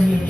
Amen.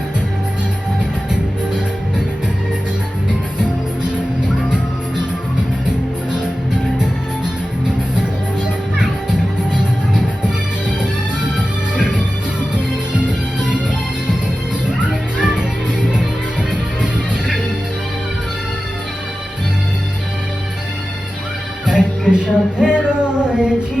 তোর সাথে রয়েছি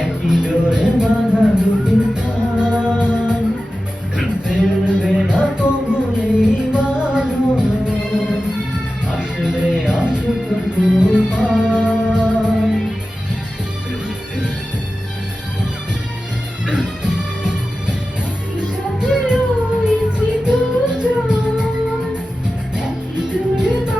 একই ডোরে বাঁধা দুটি।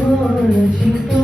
我儿的青。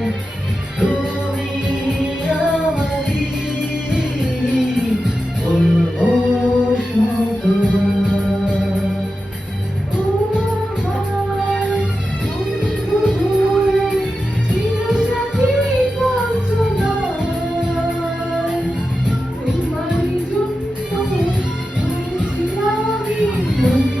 Bye.